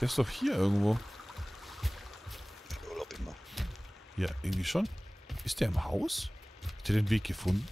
Der ist doch hier irgendwo. Urlaub immer. Ja, irgendwie schon. Ist der im Haus? Hat der den Weg gefunden?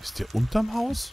Ist der unterm Haus?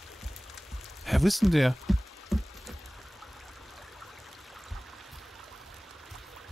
Ist denn der?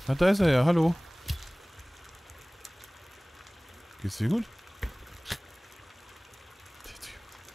Na, da ist er ja. Hallo. Geht's dir gut?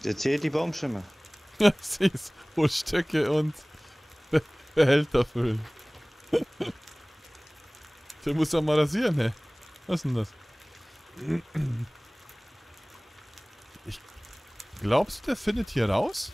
Der zählt die Baumstämme. Ja, siehst Wo Stöcke und Be Behälter füllen. der muss ja mal rasieren, hä? Was ist denn das? Ich glaubst du, der findet hier raus?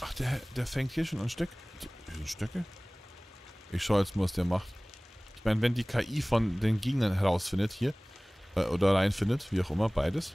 Ach, der, der fängt hier schon an Stöcke. Stöcke? Ich schau jetzt mal, was der macht. Ich meine, wenn die KI von den Gegnern herausfindet hier, äh, oder reinfindet, wie auch immer, beides.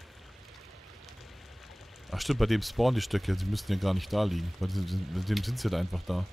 Ach stimmt, bei dem spawnen die Stöcke, sie müssten ja gar nicht da liegen. Bei dem, sind sie halt einfach da.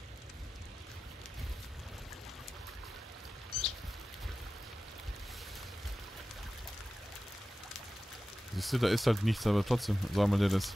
Siehst du, da ist halt nichts, aber trotzdem, sagen wir dir das.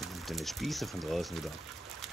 Dann nimmt deine Spieße von draußen wieder.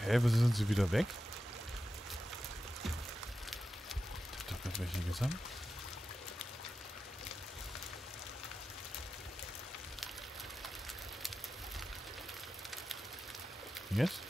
Hä, wieso sind sie wieder weg? Ich hab gesammelt. Jetzt?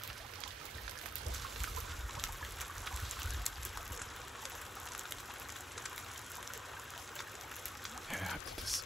Hä, habt ihr das?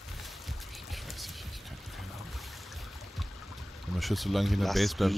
Ich, ich weiß nicht, ich kann keine Ahnung. Wenn man schützt, solange ich in der Base bleibt,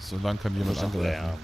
solange kann jemand anderer. lernen.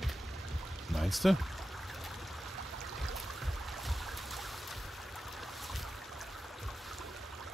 Meinst du?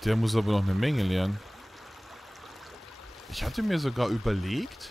Der muss aber noch eine Menge lernen. Ich hatte mir sogar überlegt,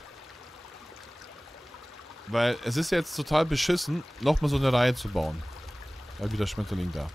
weil es ist jetzt total beschissen, nochmal so eine Reihe zu bauen. Weil wieder Schmetterling da.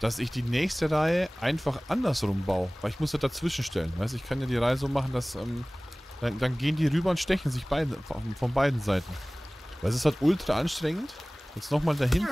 Dass ich die nächste Reihe einfach andersrum baue. Weil ich muss ja dazwischen stellen. Weißt ich kann ja die Reihe so machen, dass ähm, dann, dann gehen die rüber und stechen sich beide, von, von beiden Seiten. Weil es ist halt ultra anstrengend. Jetzt nochmal dahin.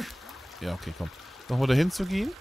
Ja, okay, komm. Nochmal dahin zu gehen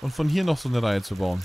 und von hier noch so eine Reihe zu bauen.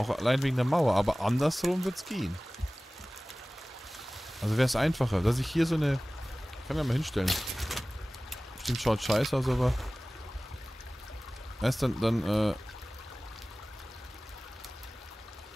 Auch allein wegen der Mauer, aber andersrum wird's gehen. Also wäre es einfacher, dass ich hier so eine. Kann ja mal hinstellen. Stimmt, schaut scheiße aus, aber. Erst dann, dann, äh.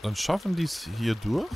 Dann schaffen die es hier durch.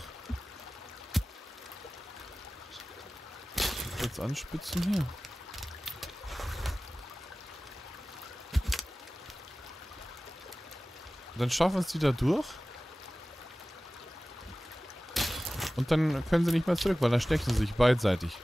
Jetzt anspitzen hier. Dann schaffen es die da durch. Und dann können sie nicht mehr zurück, weil dann stechen sie sich beidseitig.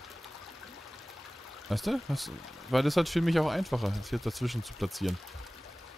Weißt du? Das, weil das halt für mich auch einfacher, es hier dazwischen zu platzieren.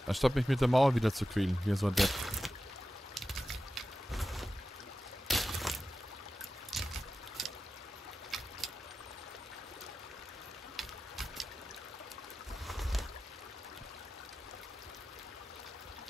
Anstatt mich mit der Mauer wieder zu quälen, wie so ein Depp.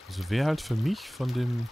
Also wäre halt für mich von dem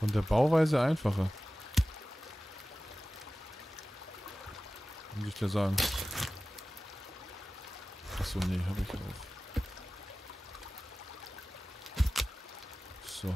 von der Bauweise einfacher. Muss ich dir sagen. Achso, nee, habe ich auf. So.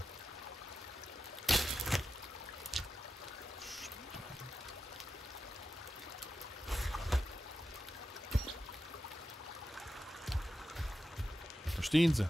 Da stehen sie.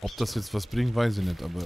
Ob das jetzt was bringt, weiß ich nicht, aber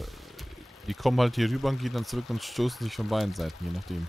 die kommen halt hier rüber und gehen dann zurück und stoßen sich von beiden Seiten, je nachdem.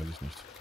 Weiß ich nicht.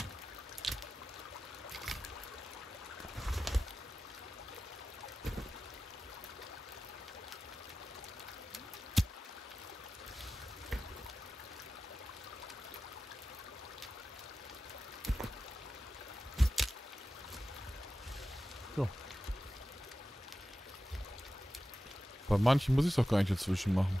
manchen muss ich doch gar nicht dazwischen machen.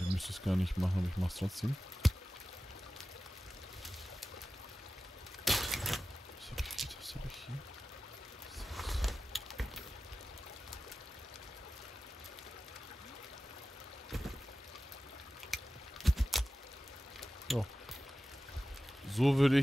Ich müsste es gar nicht machen, aber ich mache es trotzdem.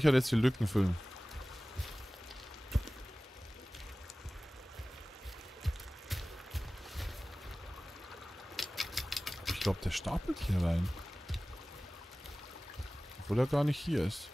Ja jetzt die Lücken füllen. Ich glaube, der stapelt hier rein. Obwohl er gar nicht hier ist.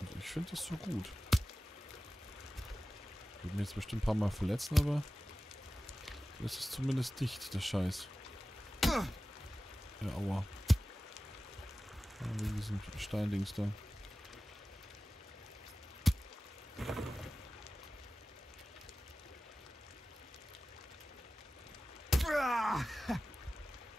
Also ich finde das so gut. Wird mir jetzt bestimmt ein paar Mal verletzen, aber es ist zumindest dicht, der Scheiß. Ja, aua. Ja, wegen diesem Steindings da.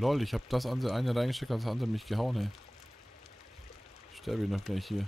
Lol, ich hab das andere eine reingesteckt, als das andere mich gehauen, ey. Sterbe ich noch gleich hier.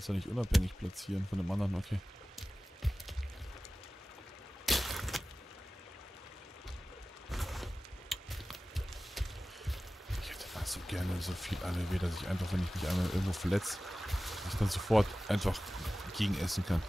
Das soll nicht unabhängig platzieren von dem anderen, okay. Ich hätte mal so gerne so viel ALW, dass ich einfach, wenn ich mich einmal irgendwo verletze, ich dann sofort einfach gegen essen kann.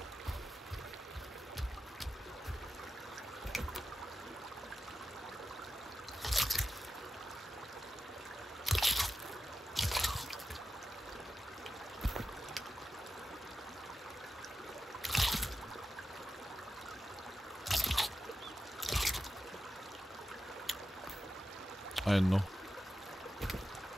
Einen noch.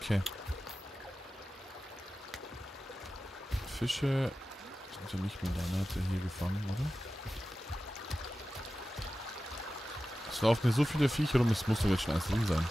Okay. Fische sind ja nicht mehr da, ne? Hat er hier gefangen, oder? Es laufen hier so viele Viecher rum, es muss doch jetzt schon eins drin sein.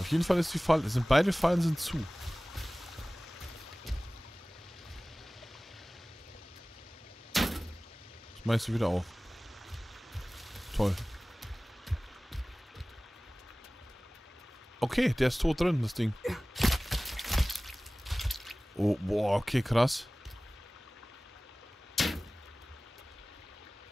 Auf jeden Fall ist die Falle, sind beide Fallen sind zu. Das meinst du wieder auf. Toll. Okay, der ist tot drin, das Ding. Oh, boah, okay, krass.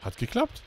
Hat geklappt.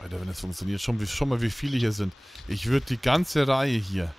Alter, wenn das funktioniert, schon, schon mal wie viele hier sind. Ich würde die ganze Reihe hier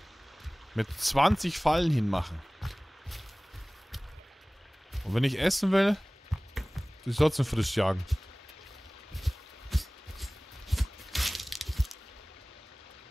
mit 20 Fallen hinmachen. Und wenn ich essen will, die trotzdem frisch jagen.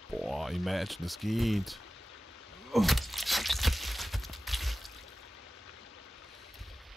Boah, imagine, es geht.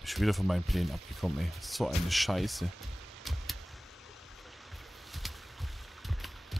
Ich bin wieder von meinen Plänen abgekommen, ey. So eine Scheiße.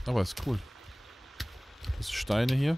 Aber ist cool. Das sind Steine hier.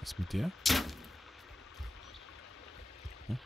Was mit der? Hm?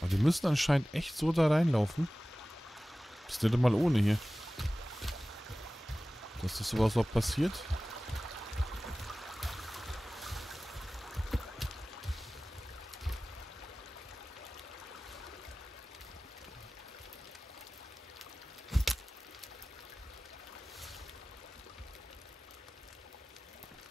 Aber die müssen anscheinend echt so da reinlaufen. Das ist nicht mal ohne hier. Das sowas auch passiert.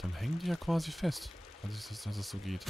Dann hängen die ja quasi fest. Also ist das, dass es so geht.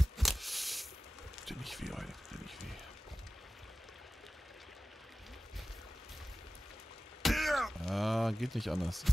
Tut nicht weh, Alter. Tut nicht weh. Ah, geht nicht anders.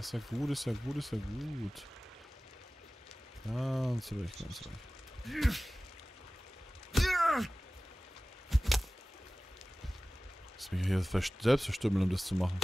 Ist ja gut, ist ja gut, ist ja gut. Ganz ruhig, ganz ruhig. Muss mich hier selbst verstümmeln, um das zu machen.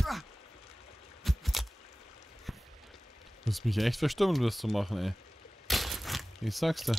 willst mich echt verstummen, wirst du machen, ey. Ich sag's dir.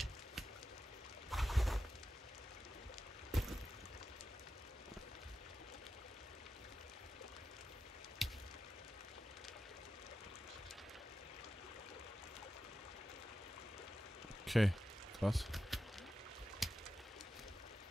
Okay, krass.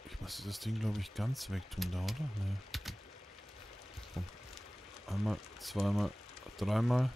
Ich muss das Ding, glaube ich, ganz wegtun da, oder? Nee. Einmal, zweimal, dreimal.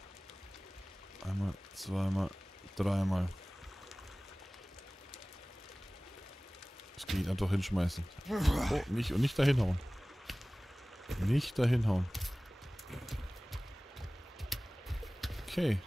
Einmal, zweimal, dreimal. Das geht einfach hinschmeißen. Oh, nicht und nicht dahin hauen. Nicht dahin hauen. Okay.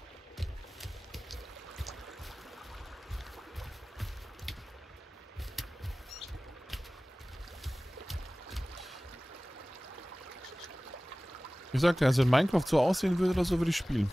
Ich sagte, also wenn Minecraft so aussehen würde oder so, würde ich spielen.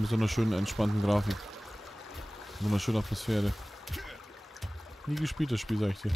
Mit so einer schönen, entspannten Grafik. So einer schönen Atmosphäre. Nie gespielt das Spiel, sag ich dir.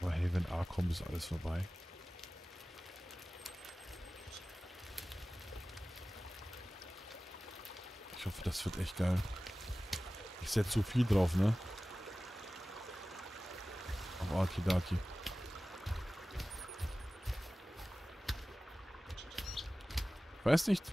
Aber hey, wenn A kommt, ist alles vorbei. Ich hoffe, das wird echt geil. Setze so viel drauf, ne? Auf Arki-Daki. Weiß nicht.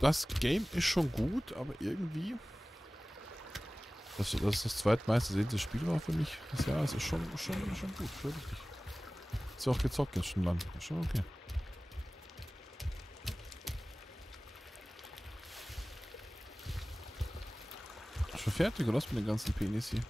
Das Game ist schon gut, aber irgendwie... Das, das ist das zweitmeiste sehnte Spiel war für mich das Jahr. Es ist schon, schon, schon gut, schon richtig. Ist ja auch gezockt jetzt schon lang. Schon okay. Fertig, oder was mit den ganzen Penis hier?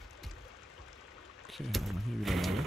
Okay, haben wir hier wieder mal.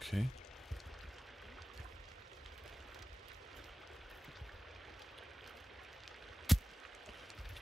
Okay.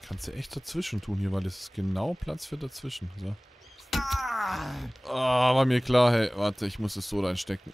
Kannst du echt dazwischen tun hier, weil es ist genau Platz für dazwischen. So. Ah, war mir klar, hey. Warte, ich muss es so reinstecken.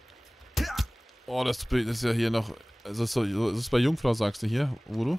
Oh, das, das ist ja hier noch... Also so, das ist bei Jungfrau, sagst du hier, du?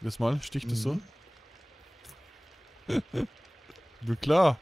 Das mal, sticht das so? Du klar.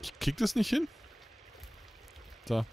Ich krieg das nicht hin. Da.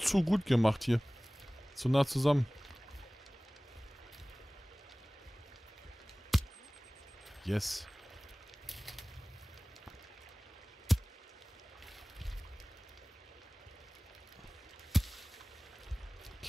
Zu gut gemacht hier. Zu nah zusammen. Yes.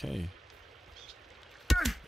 Okay.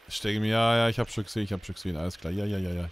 Ich stecke mir, ja, ja, ich hab schon gesehen, ich hab schon gesehen, alles klar. Ja, ja, ja, ja.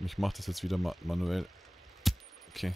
Ich mach das jetzt wieder ma manuell. Okay.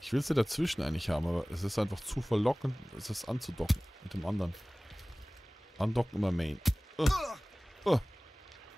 Ich will sie dazwischen eigentlich haben, aber es ist einfach zu verlockend, es ist anzudocken mit dem anderen. Andocken immer Main. Uh. Uh.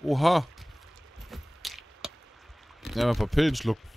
Oha. Ja, mal ein paar Pillen schlucken.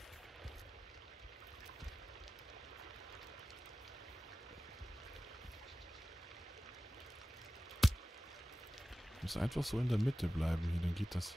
Muss einfach so in der Mitte bleiben hier, dann geht das.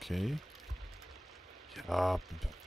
Okay. Ja,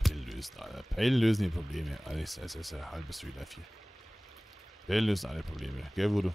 Pillen lösen alle. Pillen lösen die Probleme. Alles, es ist ein halbes Real Life hier. Pillen lösen alle Probleme. Gell, Voodoo?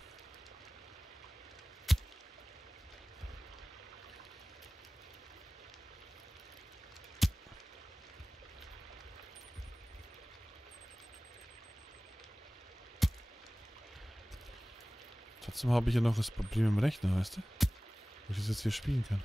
Trotzdem habe ich ja noch das Problem im Rechner, weißt du? Wo ich das jetzt hier spielen kann.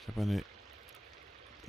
Ich habe eine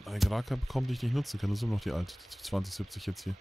eine Graka bekommen, die ich nicht nutzen kann. Das ist immer noch die alte. Die 2070 jetzt hier.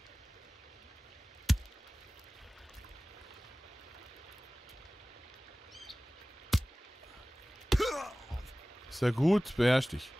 Sehr gut, beherrsch dich.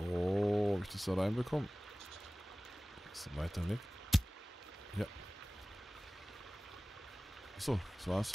Oh, habe ich das da reinbekommen? Ist weiter weg. Ja. So, das war's.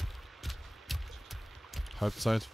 Halbzeit.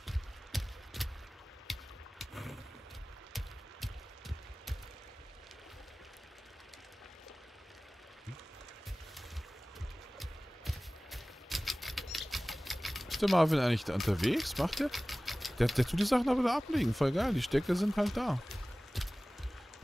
Ist der Marvin eigentlich da unterwegs? Macht der? der? Der tut die Sachen aber da ablegen. Voll geil. Die Stecke sind halt da.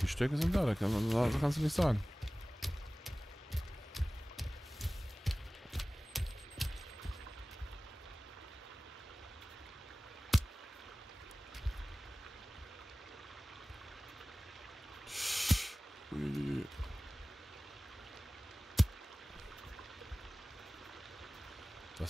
Die Stecke sind da. Da, kann da kannst du nicht sagen.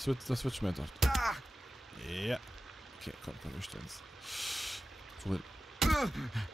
Das wird, das wird schmerzhaft. Ja. Okay, komm, komm, wir stellen's. Wohin?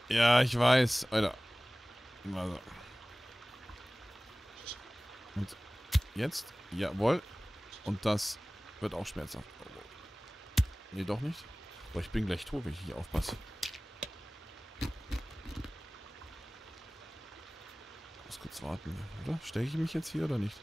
Ja, ich weiß. Alter. Also. Und jetzt? Jawohl. Und das wird auch schmerzhaft. Nee, doch nicht. Boah, ich bin gleich tot, wenn ich nicht aufpasse. muss kurz warten, oder? Stecke ich mich jetzt hier oder nicht?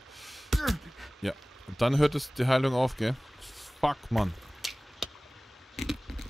Ja. Und dann hört es die Heilung auf, gell? Fuck, Mann.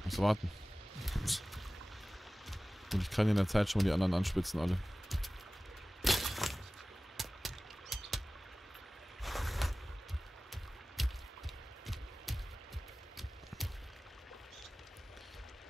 Muss warten. Und ich kann in der Zeit schon mal die anderen anspitzen, alle.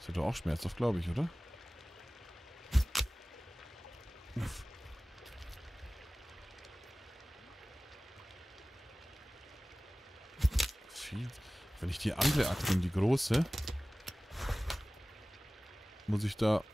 Ist ja doch auch schmerzhaft, glaube ich, oder? Uff. Viel. Wenn ich die andere nehme, die große, muss ich da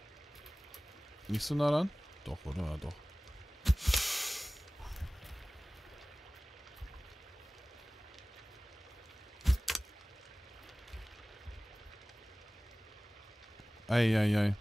nicht so nah ran? Doch, oder? Ja, doch. Eieiei. Ei, ei.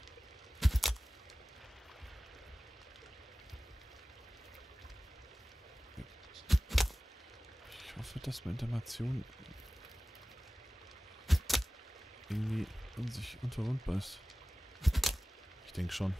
Ich hoffe, dass meine Information irgendwie in sich unterrundbar ist. Ich denke schon.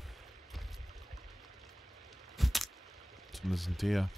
Zumindest in der.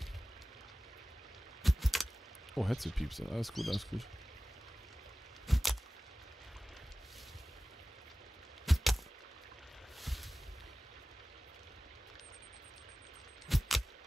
Oh, Headset pieps. Alles gut, alles gut.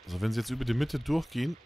Also wenn sie jetzt über die Mitte durchgehen,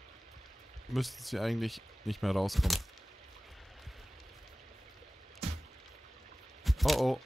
müssten sie eigentlich nicht mehr rauskommen. Oh oh.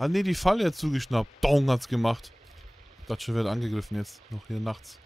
Ah ne, die Falle hat zugeschnappt. Dong hat's gemacht. Datsche wird angegriffen jetzt. Noch hier nachts.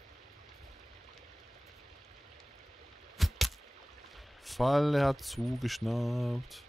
Falle hat zugeschnappt.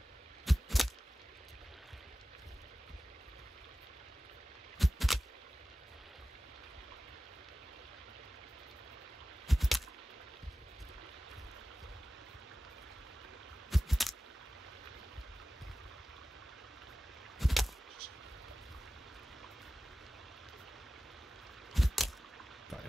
Geil.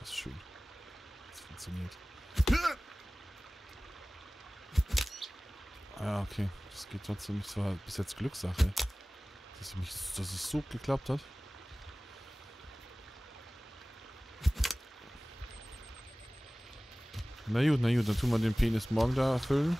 Das ist schön. Das funktioniert. Ah, ja, okay. Das geht trotzdem. Das war bis jetzt Glückssache. Dass, mich, dass es so geklappt hat. Na gut, na gut, dann tun wir den Penis morgen da erfüllen.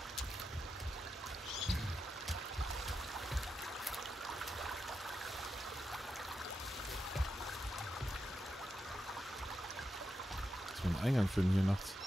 Dass wir einen Eingang finden hier nachts.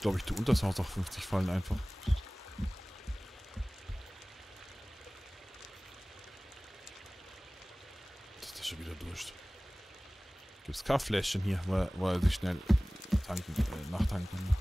Ich glaube, ich tue unter das Haus auch 50 Fallen einfach. Das ist schon wieder Durst. Gibt's Kaffläschchen hier, er, wo er sich schnell tanken, äh, nachtanken.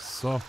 So.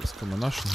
Das kann man naschen.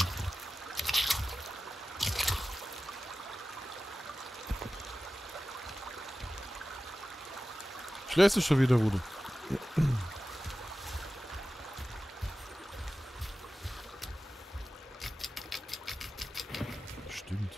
Schläfst du schon wieder, Rude? Stimmt.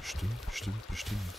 Bestimmt, bestimmt, bestimmt.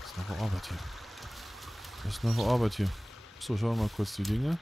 Was ist noch Arbeit hier? Was ist noch Arbeit hier? So, schauen wir mal kurz die Dinge.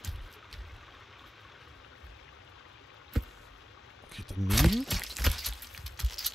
Okay, daneben.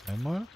Einmal.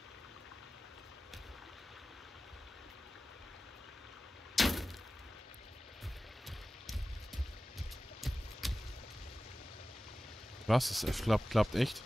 Was? F klappt, klappt echt?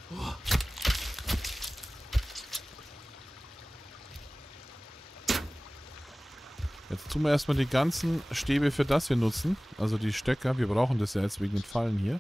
Jetzt tun wir erstmal die ganzen Stäbe für das wir nutzen. Also die Stöcker. Wir brauchen das ja jetzt wegen den Fallen hier.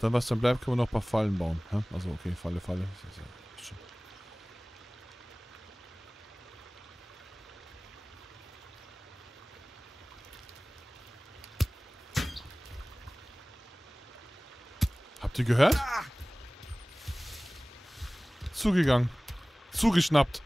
Dann, was dann bleibt, können wir noch ein paar Fallen bauen. Also, okay, Falle, Falle. Das ist ja Habt ihr gehört? Zugegangen. Zugeschnappt.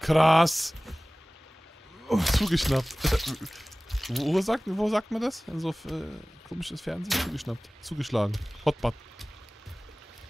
Krass. Zugeschnappt. wo, wo, sagt, wo sagt man das? In so äh, komisches Fernsehen? Zugeschnappt. Zugeschlagen. Hotbot.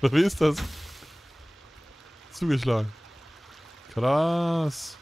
Wie ist das? Zugeschlagen. Krass.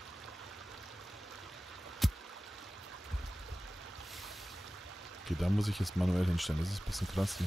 Okay, da muss ich jetzt manuell hinstellen. Das ist ein bisschen krass hier.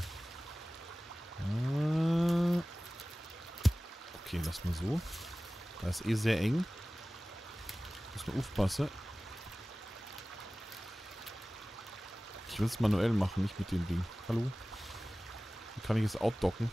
Ah. Okay, lass mal so. Da ist eh sehr eng. Muss man aufpassen. Ich will es manuell machen, nicht mit dem Ding. Hallo? Wie kann ich es outdocken?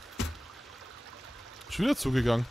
Schon wieder zugegangen.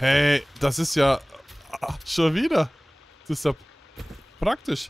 Hey, das ist ja... Ach, schon wieder. Das ist ja praktisch.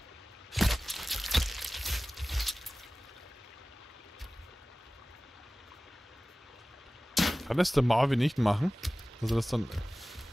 Kann das der Marvin nicht machen? Dass er das dann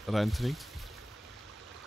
reinträgt?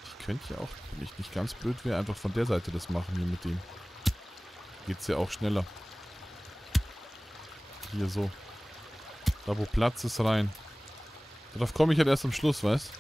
Ich könnte ja auch, wenn ich nicht ganz blöd wäre, einfach von der Seite das machen hier mit dem. Geht's ja auch schneller. Hier so. Da wo Platz ist rein. Darauf komme ich halt erst am Schluss, weißt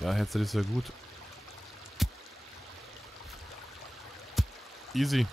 Ja, Headset ist ja gut. Easy.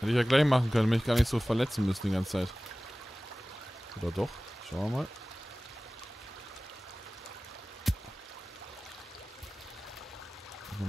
Hätte ich ja gleich machen können, mich gar nicht so verletzen müssen die ganze Zeit. Oder doch? Schauen wir mal.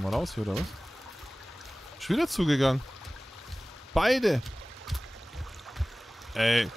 Mal raus hier, oder was? Schon wieder zugegangen. Beide. Ey.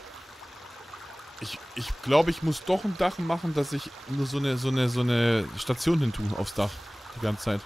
Ich, ich glaube, ich muss doch ein Dach machen, dass ich nur so eine, so eine, so eine Station hin tue aufs Dach. Die ganze Zeit.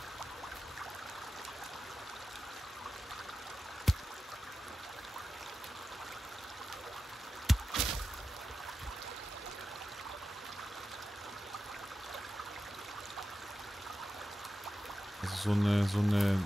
so eine, so eine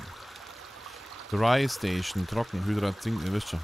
Dry Station, trocken, Hydrat, Zink, ihr wisst schon.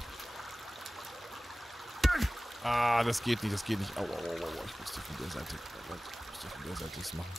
Ah, das geht nicht, das geht nicht. Au, au, au, au, ich musste von der Seite, ich musste von der Seite das machen.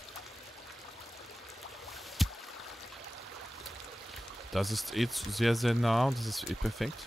Das ist eh sehr, sehr nah und das ist eh perfekt.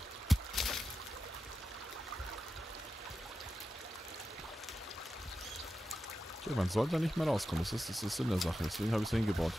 Okay, man soll da nicht mehr rauskommen. Das ist, das ist Sinn der Sache. Deswegen habe ich es hingebaut.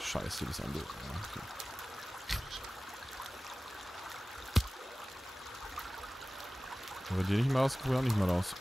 Scheiße, das andere. Okay. Aber die nicht mehr raus, auch nicht mehr raus.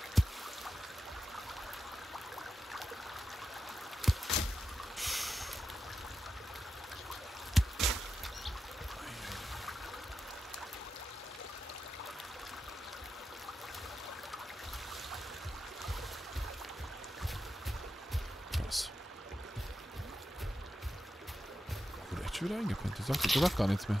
schon wieder eingepennt. Du sagst, du sagst gar nichts mehr.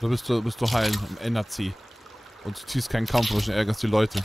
Du bist du, bist du heilen im NAC. Und du ziehst keinen Kampf und ärgerst die Leute.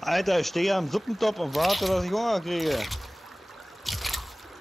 Alter, ich stehe am Suppentopf und warte, dass ich Hunger kriege.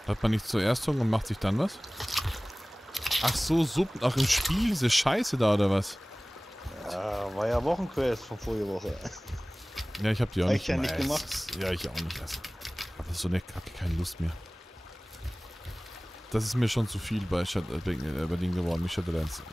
Hat man nicht zuerst Hunger und macht sich dann was? Ach so, Suppen. Ach, im Spiel diese Scheiße da oder was? Ja, war ja Wochenquest von vorige Woche. Ja, ich hab die auch nicht, ja nicht gemacht. Ja, ich auch nicht. Also, aber so eine hab ich keine Lust mehr. Das ist mir schon zu viel bei, Shad äh, äh bei Ding geworden, nicht Shadowlands.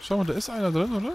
Schau mal, da ist einer drin, oder?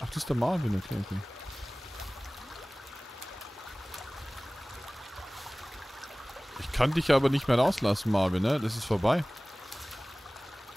Ach, das ist der Marvin, okay, okay. Ich kann dich aber nicht mehr rauslassen, Marvin, ne? Das ist vorbei.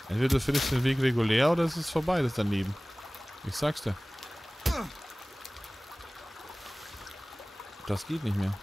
Entweder du findest den Weg regulär oder es ist vorbei, das daneben. Ich sag's dir. Das geht nicht mehr.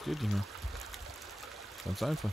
Das geht nicht mehr. Ganz einfach.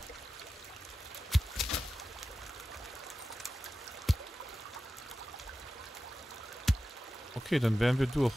Okay, dann wären wir durch.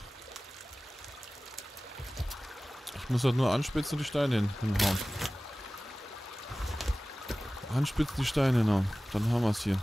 Ich muss halt nur anspitzen und die Steine hin hinhauen. Anspitzen die Steine hinhauen. Dann haben wir es hier.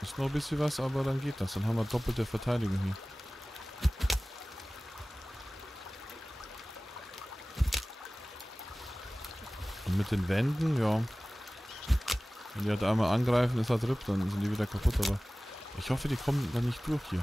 Ist noch ein bisschen was, aber dann geht das. Dann haben wir doppelte Verteidigung hier. Und mit den Wänden, ja. Wenn die halt einmal angreifen, ist halt RIP, dann sind die wieder kaputt, aber ich hoffe, die kommen dann nicht durch hier.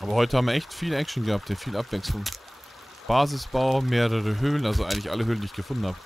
Aber heute haben wir echt viel Action gehabt, viel Abwechslung. Basisbau, mehrere Höhlen, also eigentlich alle Höhlen, die ich gefunden habe.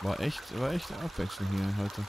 War echt, war echt Abwechslung hier heute.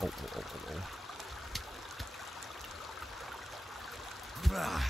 Oh, oh, oh, oh, oh. Was?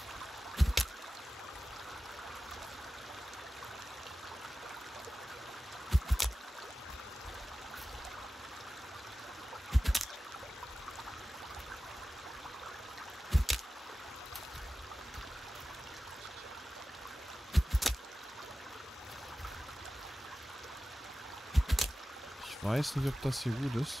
Ich weiß nicht, ob das hier gut ist.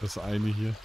Das eine hier.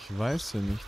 Ich weiß ja nicht.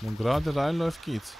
Wenn man gerade reinläuft, geht's.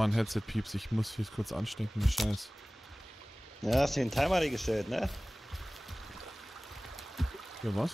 Mann, Headset pieps. Ich muss hier kurz anstecken, Scheiß. Ja, hast du den Timer gestellt, ne? Ja, was?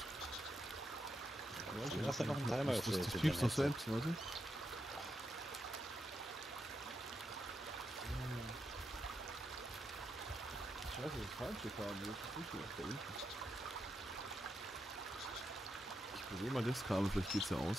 Du hast ja noch einen Timer Das, das, gestellt. das für piepst doch selbst, warte. Scheiße, das falsche Kabel, das ist richtig auf der unten. Ich probiere mal das Kabel, vielleicht geht's ja aus.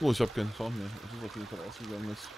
Oh, ich habe keinen Sound mehr. Das ist auf jeden Fall ausgegangen jetzt.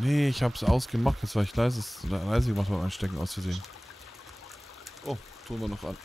Nee, ich hab's ausgemacht, jetzt war ich leise, leise gemacht beim Einstecken aus Versehen. Oh, tun wir noch an.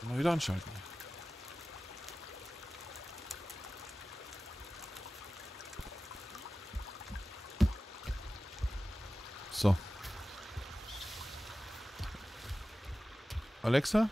Mal wieder anschalten. So. Alexa?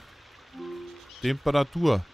Temperatur.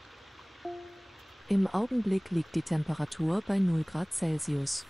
Im Augenblick liegt die Temperatur bei 0 Grad Celsius.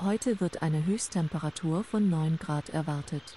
Heute wird eine Höchsttemperatur von 9 Grad erwartet.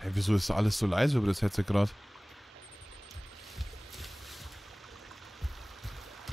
Hey, wieso ist alles so leise über das Headset gerade?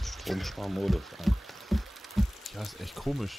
Stromsparmodus an. Ja, ist echt komisch.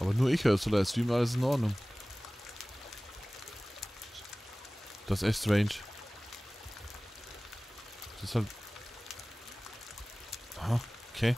Aber nur ich höre es oder Stream alles in Ordnung. Das ist echt strange. Das ist halt. Aha, okay.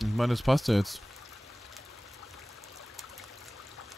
Ich meine, das passt ja jetzt.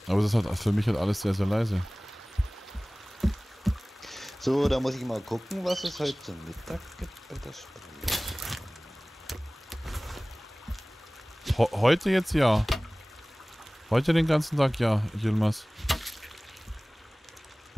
Aber das ist halt für mich halt alles sehr, sehr leise. So, da muss ich mal gucken, was es heute zum Mittag gibt bei der Spree. Ho heute jetzt ja. Heute den ganzen Tag ja, Yilmaz.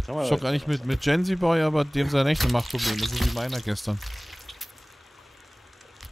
Mal, Schock eigentlich mit, mit Genzi Boy, aber dem sein Rechner macht Probleme. Das ist wie meiner gestern.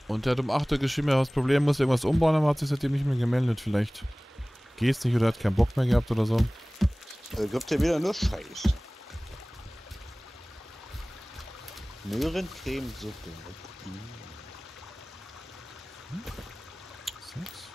Und der hat um 8 Uhr geschrieben, er hat das Problem, muss irgendwas umbauen, aber hat sich seitdem nicht mehr gemeldet. Vielleicht geht's nicht oder hat keinen Bock mehr gehabt oder so. Da gibt ja wieder nur Scheiße. Möhrencremesuppe. Sechs?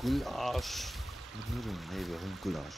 Gulasch. Nee, wir holen Gulasch.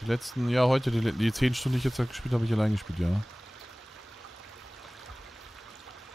Die letzten, ja heute, die, die 10 Stunden, die ich jetzt halt gespielt habe, ich allein gespielt, ja.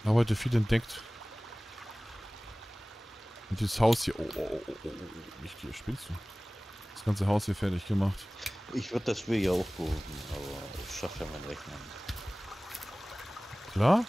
Habe heute viel entdeckt. Und dieses Haus hier, oh, oh, oh, oh, oh, oh, nicht hier, spielst du? Das ganze Haus hier fertig gemacht. Ich würde das Spiel ja aufgerufen, aber ich schaffe ja mein Rechner. Klar?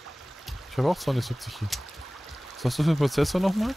Ich habe auch 2070 hier. Was hast du für einen Prozessor nochmal?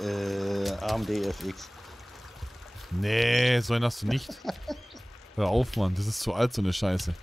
Äh, AMD FX. Nee, so einen hast du nicht. Hör auf, Mann. Das ist zu alt, so eine Scheiße.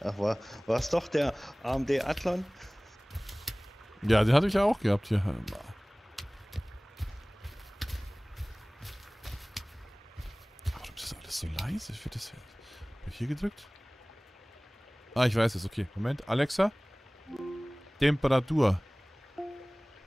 Ach, war, war es doch der AMD Athlon? Ja, den hatte ich ja auch gehabt hier. Warum ist das alles so leise? Ich das Hab ich hier gedrückt? Ah, ich weiß es. Okay, Moment. Alexa. Temperatur.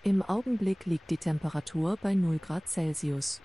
Im Augenblick liegt die Temperatur bei 0 Grad Celsius.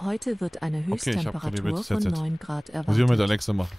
Heute wird eine Okay, Höchsttemperatur das von Headset. 9 Grad Muss ich mit erwartet. Alexa machen.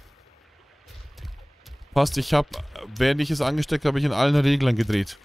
Passt, ich habe, während ich es angesteckt habe, ich in allen Reglern gedreht.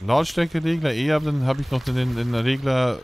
Lautstärkeregler, eher, dann habe ich noch den, den Regler,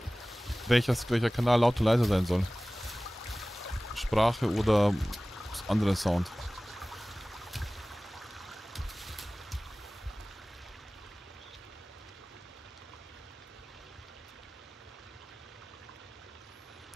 welches, welcher Kanal laut oder leiser sein soll. Sprache oder andere Sound.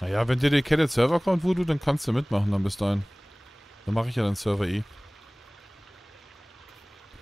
Naja, wenn dedicated Server kommt, Voodoo, dann kannst du mitmachen dann bis dahin. Dann mache ich ja den Server eh. Du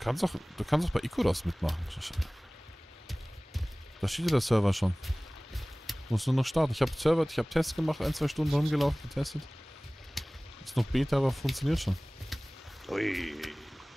kannst auch, du kannst auch bei Ikoros mitmachen. Da steht ja der Server schon. Muss nur noch starten. Ich habe Server, ich habe Tests gemacht, ein, zwei Stunden rumgelaufen, getestet. Ist noch Beta, aber funktioniert schon. Ui.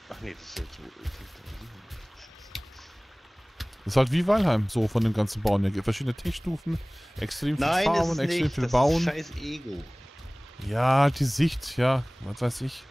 Ach nee, das ist jetzt so. Das ist halt wie Walheim, so von dem ganzen Bauen. Ja, verschiedene Techstufen, extrem viel Nein, es extrem nicht. viel das Bauen. Ist scheiß Ego. Ja, die Sicht, ja, was weiß ich.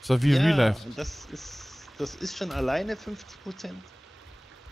Ist halt wie ja, Real Life. Das ist, das ist schon alleine 50%.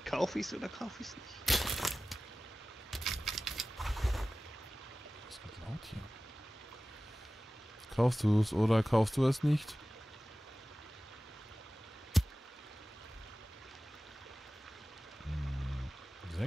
Kaufe ich es oder kaufe ich es nicht? Das ist laut hier. Kaufst du es oder kaufst du es nicht?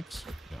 Sechs? Ja.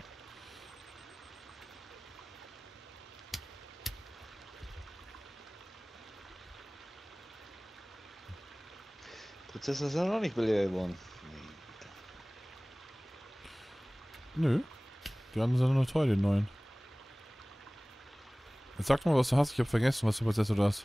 Prozessor ist ja noch nicht billiger geworden. Nö. Die anderen sind nur teuer, die neuen. Jetzt sag mal, was du hast. Ich hab vergessen, was du Prozessor du hast.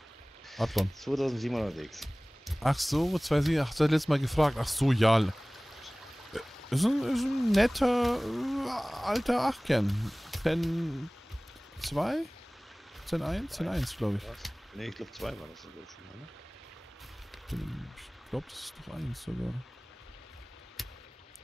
Adlon. 2700X. Ach so, zwei Sie. Ach, du hast letztes Mal gefragt. Ach so, ja. Ist ein, ist ein netter äh, alter Achtkern. Zen 2? Zen 1? Zen 1, glaube ich. Nee, ich glaube 2 war das sogar schon mal, ne? Ich glaube, das ist doch 1 sogar.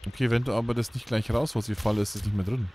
Okay, wenn du aber das nicht gleich rausholst, die Falle, ist es nicht mehr drin.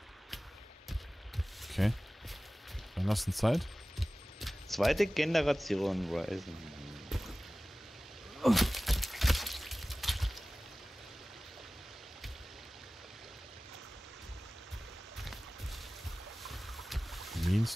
Okay. Dann lass uns Zeit. Zweite Generation Ryzen.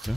Ja?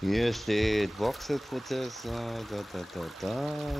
Hier steht Voxel-Prozessor, da da da da,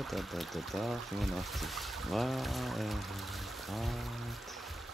da da da da, 85 war Grad.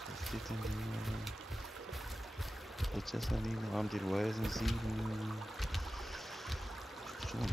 Was steht denn hier? Prozessorlinie, RAM die Ryzen 7. Schon.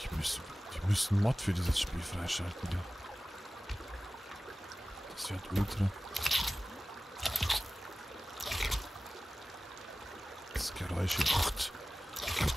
Die müssen, die müssen Mod für dieses Spiel freischalten, ja. Das wird ultra. Das Geräusch hier. Gott. Gott.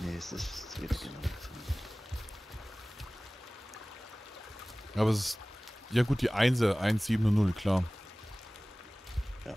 Nee, es ist zweite Generation. Aber es ist. Ja gut, die 1 1, 7 und 0, klar. Ja.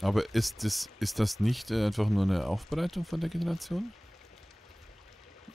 Aber ist das, ist das nicht äh, einfach nur eine Aufbereitung von der Generation?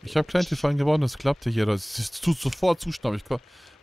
Ich habe Kleintierfallen geworden, das klappte hier. Das ist- tut sofort zuschnappen. Ich,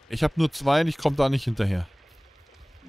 ich habe nur zwei und ich komme da nicht hinterher.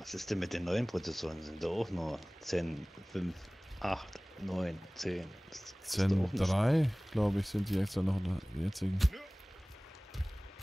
Was ist denn mit den neuen Prozessoren? Sind da auch nur 10, 5, 8, 9, 10? Das ist doch Zen auch nicht- 3, glaube ich, sind die extra noch in der jetzigen.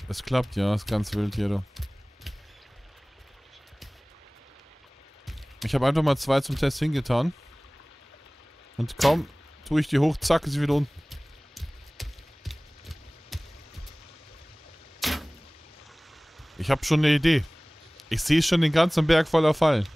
Es klappt, ja, ist ganz wild hier. du. Ich habe einfach mal zwei zum Test hingetan. Und kaum tue ich die hoch, zack, ist sie wieder unten. Ich habe schon eine Idee. Ich sehe schon den ganzen Berg voller Fallen.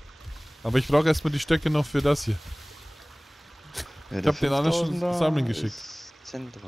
Aber ich brauche erstmal die Stöcke noch für das hier. Ja, Ich hab den anderen schon 5000er sammeln geschickt. ist Zen 3.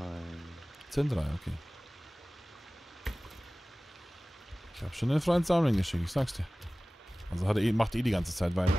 Zen 3, okay. Ich habe schon den Freund Sammlung geschickt, ich sag's dir. Also hat er eh, macht eh die ganze Zeit, weil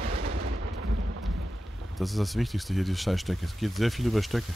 das ist das Wichtigste hier, die Scheißstöcke. Es geht sehr viel über Stöcke.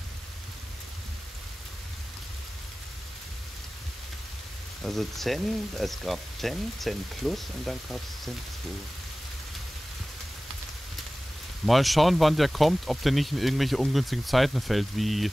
Also Zen, es gab Zen, Zen Plus und dann gab es Zen 2. Mal schauen, wann der kommt, ob der nicht in irgendwelche ungünstigen Zeiten fällt, wie,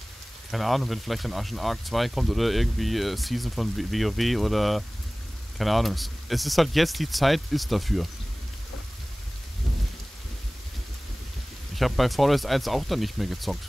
keine Ahnung, wenn vielleicht ein Ashen Arc 2 kommt oder irgendwie äh, Season von WoW oder keine Ahnung. Es ist halt jetzt die Zeit ist dafür. Ich habe bei Forest 1 auch dann nicht mehr gezockt.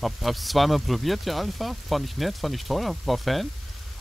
Hab, hab's zweimal probiert, die Alpha. Fand ich nett, fand ich toll, war Fan.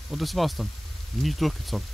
Und das war's dann. Nie durchgezockt.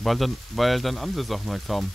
Weil dann, weil dann andere Sachen halt kamen.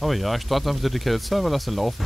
Aber ja, ich starte einfach Dedicated Server, lasse ihn laufen.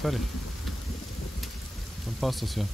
Fertig. Dann passt das ja.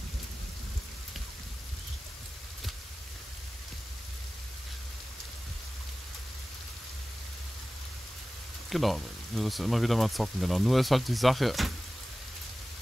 Genau, das immer wieder mal zocken, genau. Nur ist halt die Sache.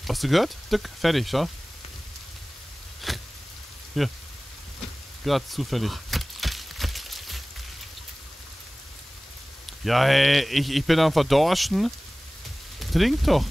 Hast du gehört? Dück, fertig, schau. Hier. Gerade zufällig. Ja, hey, ich, ich bin am Verdorsten. Trink doch.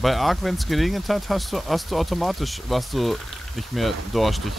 Bei Ark, wenn es geregnet hat, hast du, hast du automatisch, was du nicht mehr dorstig.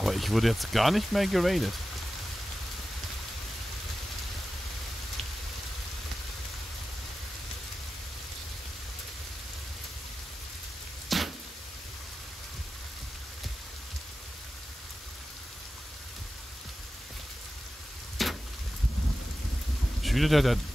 Aber ich wurde jetzt gar nicht mehr geradet.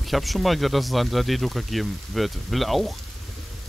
Ich habe schon mal gesagt, dass es einen 3D-Drucker geben wird. Will auch.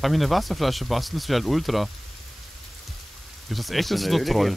Haben mir eine Wasserflasche basteln, das wäre halt Ultra. Ist das echt? Das ist doch Troll.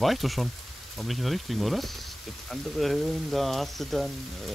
War ich doch schon. Aber nicht in der richtigen, oder? Es gibt andere Höhen, da hast du dann. Äh,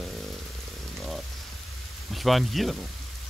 ich war in jeder.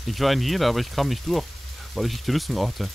Ich war in jeder, aber ich kam nicht durch, weil ich nicht die Rüstung hatte.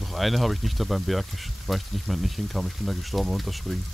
Noch eine habe ich nicht da beim Berg, weil ich nicht mehr nicht hinkam. Ich bin da gestorben runterspringen.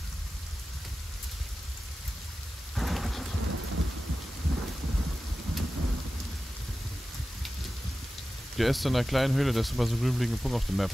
Der ist in einer kleinen Höhle, das ist immer so ein grünblinger Punkt auf der Map.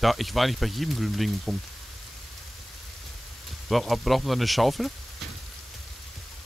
Da, ich war nicht bei jedem grünbligen Punkt. Bra braucht man eine Schaufel?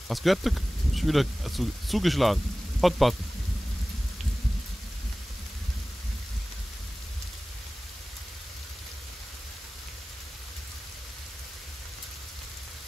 Was gehört? Schon wieder zu, zugeschlagen. Hot Button.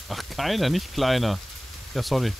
Ach, keiner, nicht kleiner. Ja, sorry.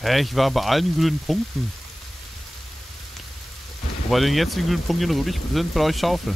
Hä, hey, ich war bei allen grünen Punkten. Und bei den jetzigen grünen Punkten, noch übrig sind, brauche ich Schaufel.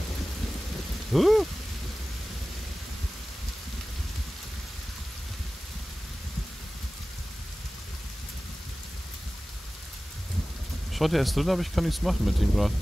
Schaut, der ist drin, aber ich kann nichts machen mit dem gerade.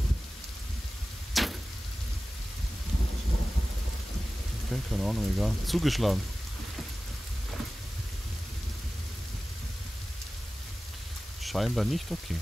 Okay, keine Ahnung, egal. Zugeschlagen. Scheinbar nicht, okay.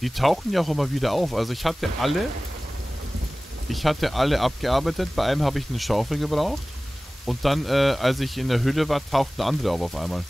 Die tauchen ja auch immer wieder auf. Also ich hatte alle... Ich hatte alle abgearbeitet. Bei einem habe ich eine Schaufel gebraucht. Und dann, äh, als ich in der Höhle war, tauchten andere auf auf einmal.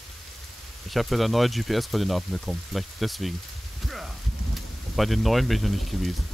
Ich habe ja da neue GPS-Koordinaten bekommen. Vielleicht deswegen. Und bei den neuen bin ich noch nicht gewesen.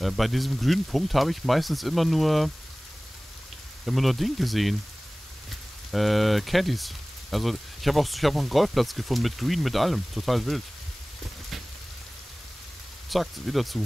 Äh, bei diesem grünen Punkt habe ich meistens immer nur immer nur Ding gesehen. Äh, Caddies. Also, ich habe auch, ich habe auch einen Golfplatz gefunden mit Green, mit allem. Total wild. Zack, wieder zu.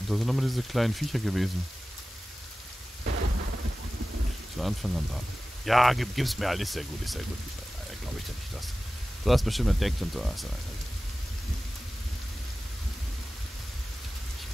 Und da sind nochmal diese kleinen Viecher gewesen. Von Anfang an da. Ja, gib, gib's mir halt. Ist sehr gut, ist sehr gut. Ja, Glaube ich dir nicht das. Du hast bestimmt entdeckt und du hast.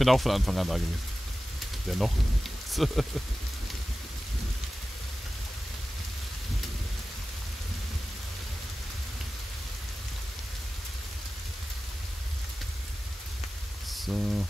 Bin auch von Anfang an da gewesen. Wer noch? so.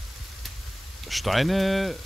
Steine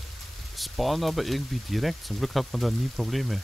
spawnen aber irgendwie direkt. Zum Glück hat man da nie Probleme.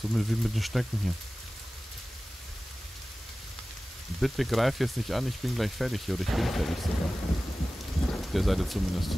So wie mit den Stöcken hier. Bitte greif jetzt nicht an, ich bin gleich fertig hier. Oder ich bin fertig sogar der Seite zumindest.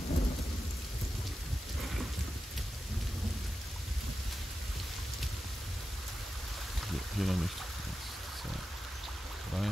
Hier, hier noch nicht. Eins, zwei, drei.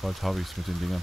Bald habe ich es mit den Dingern.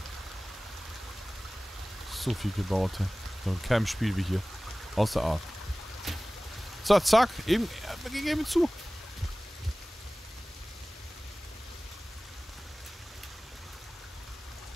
So viel gebaute. In keinem Spiel wie hier. Außer Art. So, zack. Eben, gegeben zu.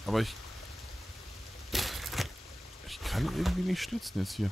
Aber ich kann irgendwie nicht schlitzen jetzt hier.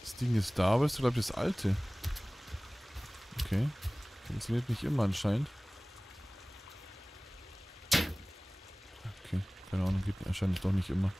Das Ding ist da, aber es ist, glaube ich, das alte. Okay. Funktioniert nicht immer anscheinend. Okay, keine Ahnung, geht anscheinend doch nicht immer.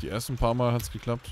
Die ersten paar Mal hat es geklappt.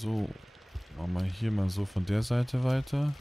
So, machen wir hier mal so von der Seite weiter.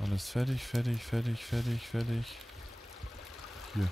Alles fertig, fertig, fertig, fertig, fertig. Hier.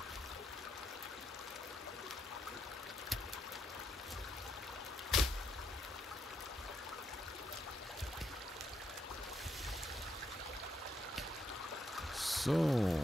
So.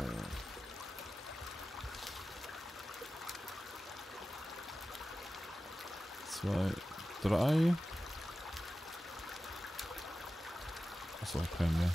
Zwei, drei. Achso, kein mehr.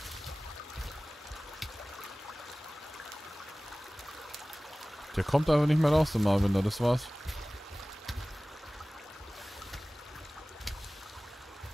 Der kommt einfach nicht mehr raus, der Marvin, da, das war's.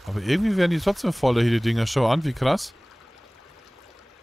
Aber irgendwie werden die trotzdem voller hier, die Dinger. Schau an, wie krass.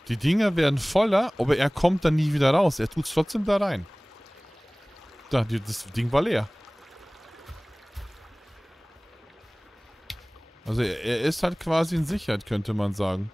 Die Dinger werden voller, aber er kommt dann nie wieder raus. Er tut's trotzdem da rein. Da, die, das Ding war leer. Also er, er ist halt quasi in Sicherheit, könnte man sagen.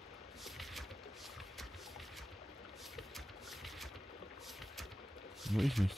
Nur ich nicht.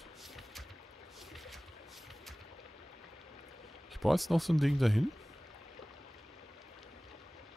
Ich baue jetzt noch so ein Ding dahin.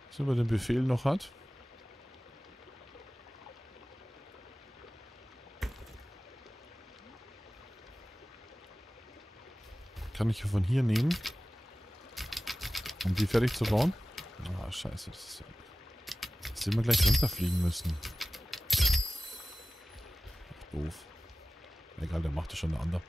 Was über den Befehl noch hat. Kann ich von hier nehmen. Um die fertig zu bauen. Ah, scheiße. Das ist ja... Dass wir gleich runterfliegen müssen. Doof. Egal, der macht ja schon eine andere.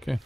Okay.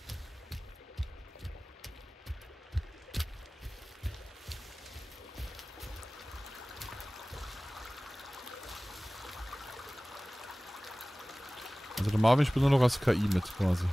Also der Marvin spielt nur noch als KI mit quasi.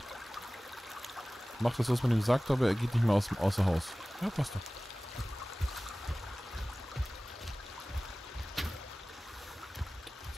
Macht das, was man ihm sagt, aber er geht nicht mehr aus dem Außer Haus. Ja, passt doch.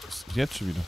Was ist jetzt schon wieder?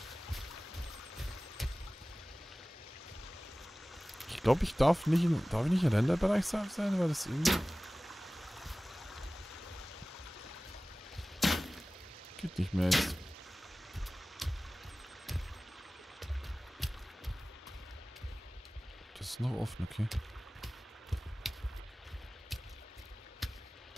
Ich glaube, ich darf nicht in, darf ich nicht im Renderbereich sein, weil das irgendwie... Geht nicht mehr jetzt. Das ist noch offen, okay.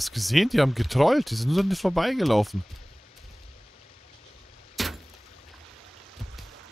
Das gesehen? Die haben getrollt. Die sind nur nicht vorbeigelaufen.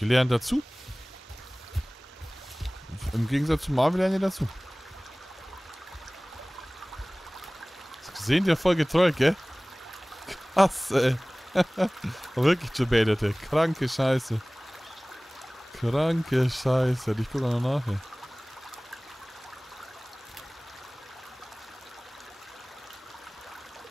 Die lernen dazu. Im Gegensatz zu Marvel lernen die dazu. Das gesehen? Die haben voll getrollt, gell? Krass, ey. Wirklich gebetete. Kranke Scheiße. Kranke Scheiße. Ich gucke noch nach. Ey.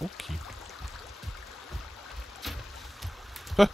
Okay. Hä?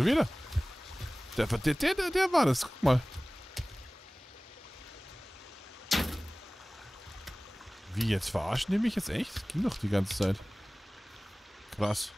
Schon wieder? Der, der, der, der, war das. Guck mal. Wie jetzt verarschen die mich jetzt echt? Das ging doch die ganze Zeit. Krass.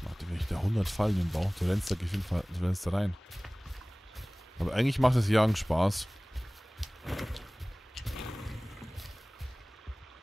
Warte, wenn ich da 100 Fallen im Bauch, du rennst da du rennst da rein. Aber eigentlich macht das Jagen Spaß.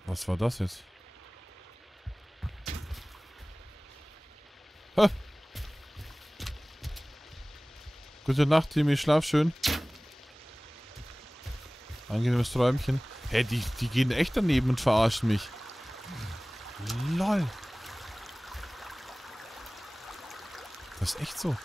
Was war das jetzt? Hä? Gute Nacht, Timmy. Schlaf schön. Angenehmes Träumchen. Hä, die, die gehen echt daneben und verarschen mich. LOL. Das ist echt so.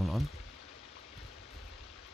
Mal an.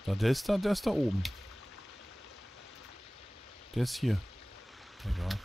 Da, der ist da, der ist da oben. Der ist hier. Egal.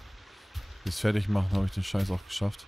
Bis fertig machen, habe ich den Scheiß auch geschafft.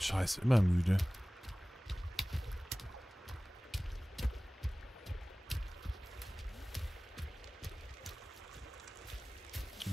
Scheiß, immer müde.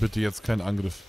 Bitte jetzt kein Angriff.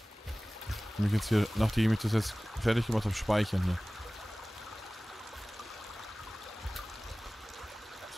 Ich mich jetzt hier, nachdem ich das jetzt fertig gemacht habe, speichern hier.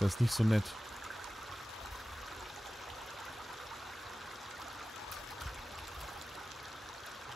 Das ist nicht so nett.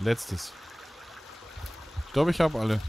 Letztes. Ich glaube, ich habe alle.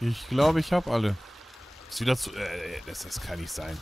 Ich glaube, ich habe alle. Ist wieder zu... Äh, das, das kann nicht sein.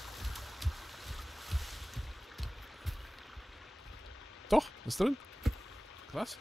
Doch, ist drin. Krass.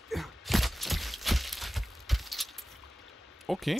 Okay.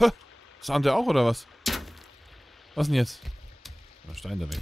Hä? Das andere auch, oder was? Was denn jetzt? Der Stein da weg.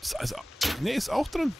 Ist also... Nee, ist auch drin.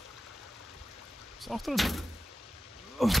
Ist auch drin. was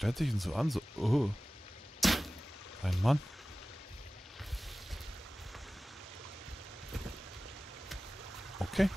stellt sich denn so an? So, oh. Ein Mann. Okay.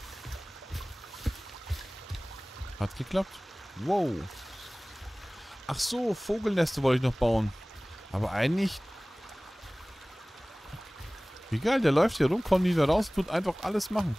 Hat geklappt. Wow. Ach so, Vogelneste wollte ich noch bauen. Aber eigentlich... Wie geil, der läuft hier rum, kommt nie wieder raus, tut einfach alles machen.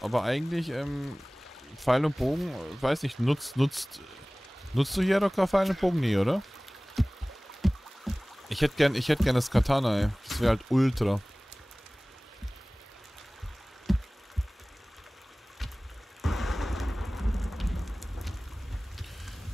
Aber eigentlich, ähm, Pfeil und Bogen, weiß nicht, nutzt, nutzt Nutzt du hier doch Pfeil und Bogen nie, oder? Ich hätte gern, ich gern das Katana, ey. Das wäre halt ultra.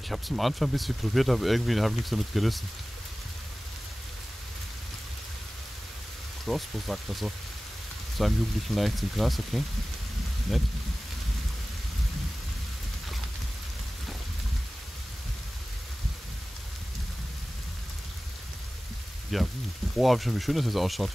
Ich habe es am Anfang ein bisschen probiert, aber irgendwie habe ich nichts damit gerissen. Crossbow sagt er so. Zu einem jugendlichen Leichtsinn. Krass, okay. Nett. Ja, gut. Oh, hab ich schon, wie schön das jetzt ausschaut.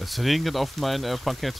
Es regnet auf mein äh, Parkett.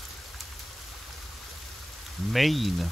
Main.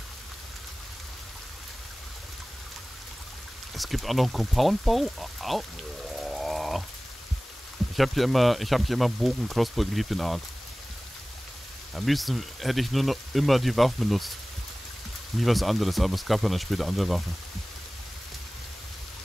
Es gibt auch noch einen Compound-Bau. Oh. Ich habe hier immer, ich habe hier immer Bogen Crossbow geliebt in Arc. Am liebsten hätte ich nur noch immer die Waffen benutzt. Nie was anderes, aber es gab dann später andere Waffen.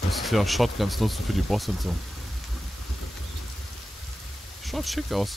Das ist ja auch Shotguns nutzen für die Bosse und so. Schaut schick aus.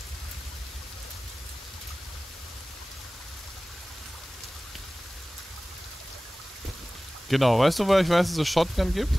Genau, weißt du, weil ich weiß, dass es Shotgun gibt?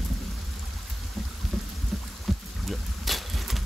Ja.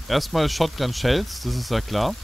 Erstmal Shotgun Shells, das ist ja klar.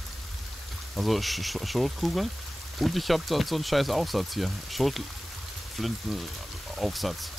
Also Sch Sch Schrotkugeln. Und ich habe so, so einen scheiß Aufsatz hier. Schrotflintenaufsatz.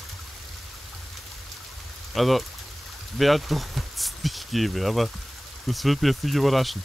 Also, wäre halt doch nicht gäbe, aber das wird mich jetzt nicht überraschen.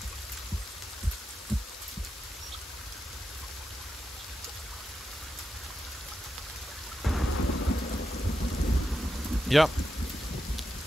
Ja.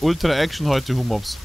Ultra Action heute, Humops.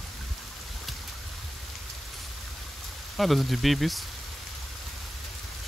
Ah, da sind die Babys.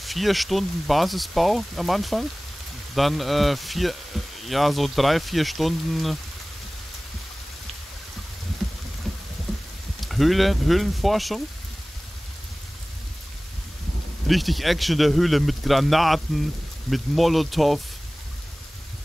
Vier Stunden Basisbau am Anfang. Dann äh, vier, ja, so drei, vier Stunden Höhle, Höhlenforschung. Richtig Action der Höhle mit Granaten, mit Molotow,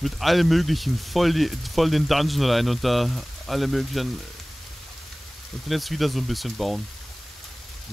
mit allem möglichen. Voll, die, voll den Dungeon rein und da alle möglichen. Und dann jetzt wieder so ein bisschen bauen.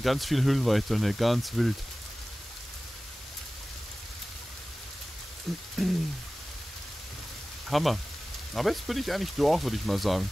ganz viel Höhlen weiter, ne? Ganz wild. Hammer. Aber jetzt bin ich eigentlich durch, würde ich mal sagen.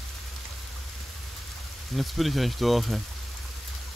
Jetzt bin ich ja nicht durch, ey.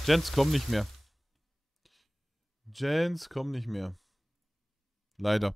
Jens, komm nicht mehr. Jens, komm nicht mehr. Leider.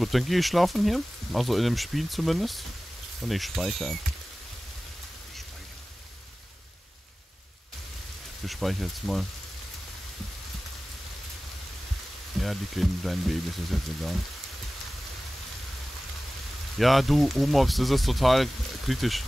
Gut, dann gehe ich schlafen hier. Also in dem Spiel zumindest. Und ich speichere. Ich speichere. Ich speichere jetzt mal. Ja, die kriegen dein Babys, ist jetzt egal. Ja, du, Omops, das ist total kritisch.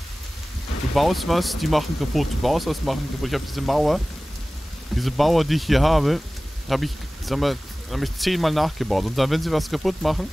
Du baust was, die machen kaputt. Du baust was, machen kaputt. Ich habe diese Mauer. Diese Mauer, die ich hier habe, habe ich, sag mal, habe ich zehnmal nachgebaut. Und dann, wenn sie was kaputt machen,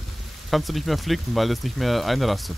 kannst du nicht mehr flicken, weil es nicht mehr einrastet.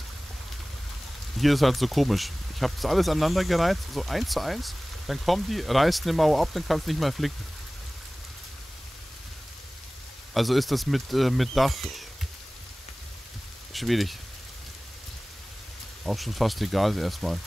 Hier ist halt so komisch. Ich habe das alles aneinander gereiht, so eins zu eins. Dann kommen die, reißen eine Mauer ab, dann kannst du nicht mehr flicken. Also ist das mit, äh, mit Dach schwierig. Auch schon fast egal erstmal.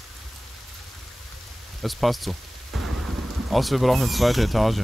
Es passt so. Außer wir brauchen eine zweite Etage.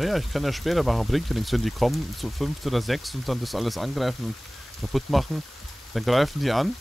Naja, ich kann ja später machen. Bringt ja nichts, wenn die kommen zu fünf oder sechs und dann das alles angreifen und kaputt machen. Dann greifen die an.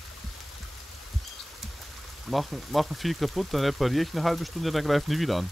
Machen, machen viel kaputt, dann repariere ich eine halbe Stunde, dann greifen die wieder an.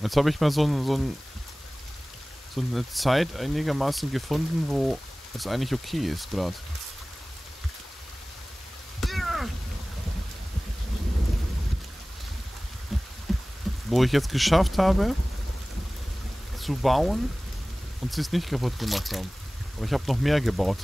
Jetzt habe ich mal so, ein, so, ein, so eine Zeit einigermaßen gefunden, wo es eigentlich okay ist gerade. Wo ich jetzt geschafft habe, zu bauen und sie es nicht kaputt gemacht haben. Aber ich habe noch mehr gebaut.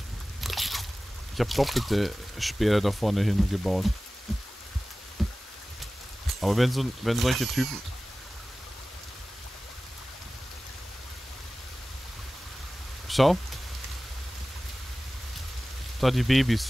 Ich habe doppelte Speere da vorne hin gebaut. Aber wenn so wenn solche Typen Schau. Da die Babys.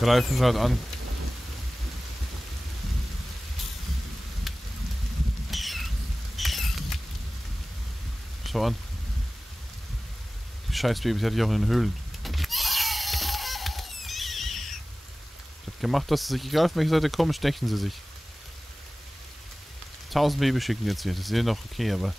Greifen gerade an. Schau an. Die scheiß Babys hatte ich auch in den Höhlen. Hat gemacht, dass sie sich, egal auf welche Seite kommen, stechen sie sich. Tausend Babys schicken jetzt hier. Das ist ja noch okay, aber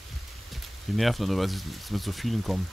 die nerven nur, weil sie mit so vielen kommen.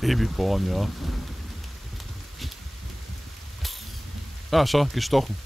Babyborn, ja. Ah, schau, gestochen.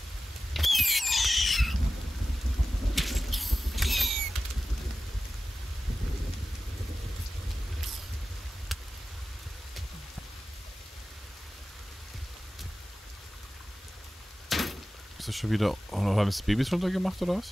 Wieder... Oh, noch alles Babys runtergemacht oder was?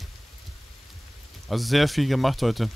Also sehr viel gemacht heute.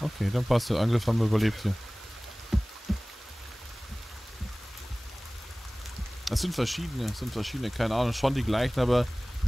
Okay, dann passt der Angriff haben wir überlebt hier. Es sind verschiedene, es sind verschiedene, keine Ahnung, schon die gleichen, aber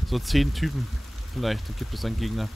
so zehn Typen vielleicht, da gibt es einen Gegner.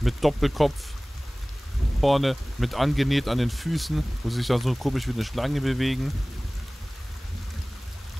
Mit Doppelkopf vorne, mit angenäht an den Füßen, wo sie sich da so komisch wie eine Schlange bewegen.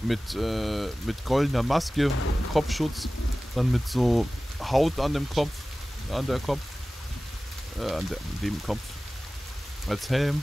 Mit, äh, mit goldener Maske, Kopfschutz, dann mit so Haut an dem Kopf, an der Kopf, äh, an, der, an dem Kopf, als Helm.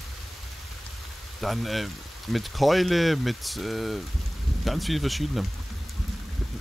Dann äh, mit Keule, mit äh, ganz viel verschiedenem.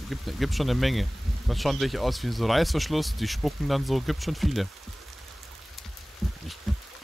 Gibt, gibt, gibt schon eine Menge. Dann schauen welche aus wie so Reißverschluss, die spucken dann so, gibt schon viele.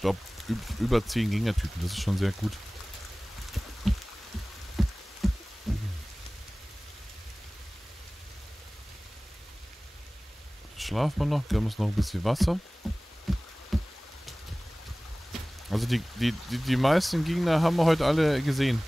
Glaube, über 10 Gegnertypen, das ist schon sehr gut. Schlafen wir noch, geben uns noch ein bisschen Wasser. Also die, die, die, die meisten Gegner haben wir heute alle gesehen.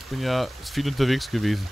Ich bin ja viel unterwegs gewesen.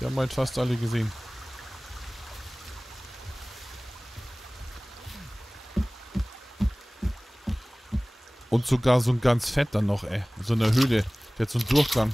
Die haben halt fast alle gesehen. Und sogar so ein ganz fett dann noch, ey. So eine Höhle. Der hat so einen Durchgang.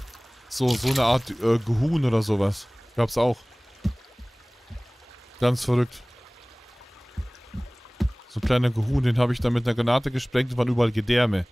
So, so eine Art äh, Gehuhn oder sowas. Gab's auch. Ganz verrückt. So ein kleiner Gehuhn, den habe ich dann mit einer Granate gesprengt und waren überall Gedärme.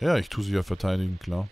Ja, ich tue sie ja verteidigen, klar.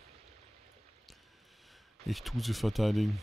Ich tue sie verteidigen.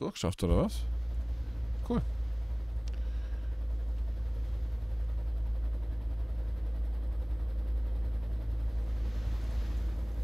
So, geschafft oder was? Cool.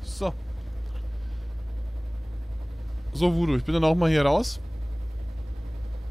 So. So, Voodoo, ich bin dann auch mal hier raus.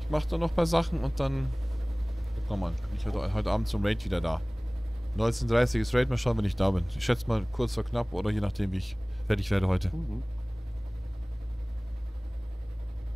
Ich mache dann noch ein paar Sachen und dann... Guck mal, bin ich heute, heute Abend zum Raid wieder da. 19.30 ist Raid, mal schauen, wenn ich da bin. Ich schätze mal kurz vor knapp oder je nachdem, wie ich fertig werde heute. Mhm.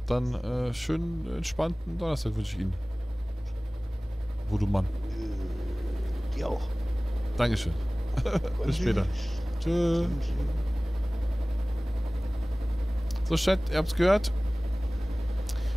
Dann äh, schönen entspannten Donnerstag wünsche ich Ihnen. Voodoo Mann. Die auch. Dankeschön. Bis später. Tschüss. So, Chat, ihr habt's gehört.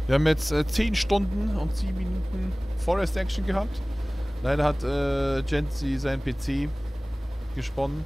Wir haben jetzt äh, 10 Stunden und 7 Minuten Forest Action gehabt. Leider hat äh, Genzi seinen PC gesponnen.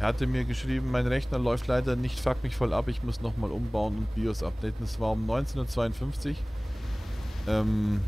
Er hatte mir geschrieben, mein Rechner läuft leider nicht, fuck mich voll ab, ich muss nochmal umbauen und BIOS updaten. Das war um 19.52 Uhr. Ähm,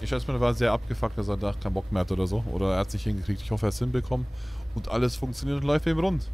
ich schätze mal, er war sehr abgefuckt, dass er da keinen Bock mehr hat oder so. Oder er hat es nicht hingekriegt. Ich hoffe, er hat es hinbekommen. Und alles funktioniert und läuft ihm rund.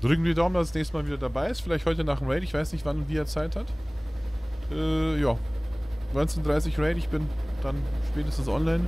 Drücken wir die Daumen, dass das nächste Mal wieder dabei ist. Vielleicht heute nach dem Raid. Ich weiß nicht, wann und wie er Zeit hat. Äh, ja. 19.30 Raid. Ich bin dann spätestens online.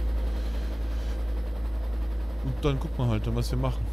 Und dann gucken wir halt, was wir machen.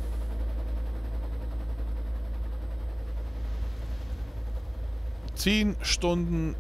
Zehn Stunden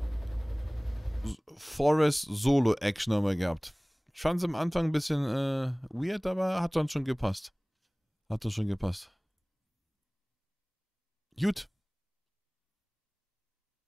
Forest Solo Action haben wir gehabt. Ich fand es am Anfang ein bisschen äh, weird, aber hat dann schon gepasst. Hat dann schon gepasst. Gut.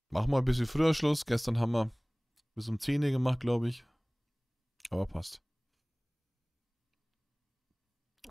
Machen wir ein bisschen früher Schluss. Gestern haben wir bis um 10 Uhr gemacht, glaube ich. Aber passt.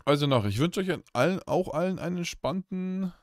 Also noch, ich wünsche euch allen, auch allen einen entspannten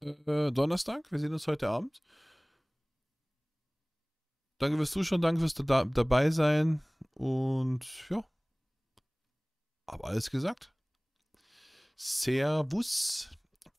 äh, Donnerstag. Wir sehen uns heute Abend. Danke fürs Zuschauen, danke fürs da dabei sein. Und ja. Aber alles gesagt. Servus.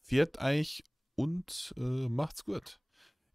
Viert euch und äh, macht's gut.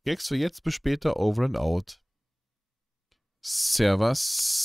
Gags für jetzt, bis später, over and out. Servus.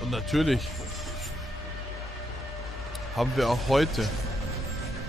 Und natürlich haben wir auch heute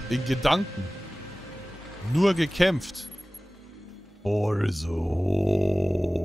in Gedanken nur gekämpft. Orzo.